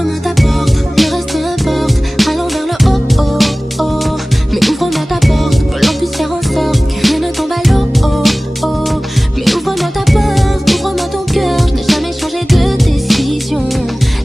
ouvre-moi ta porte, le reste importe. Allons vers le haut, oh, oh. oh. Mais ouvre-moi ta porte, que l'on puisse faire en sorte que rien ne tombe à l'eau, oh, oh, oh. Mais ouvre-moi ta porte, ouvre-moi ton cœur. Je n'ai jamais changé de décision.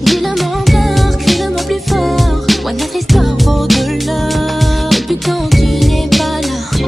Dis-le-moi encore, crie-le-moi plus fort. Moi, notre histoire vaut de l'or. Depuis quand tu n'es pas là,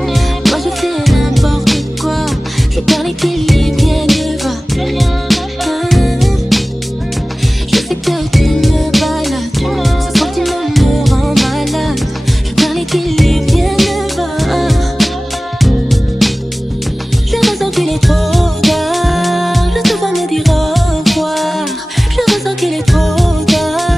moi je fais n'importe quoi. Je perds l'équilibre.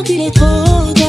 여기에 도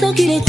窓切れ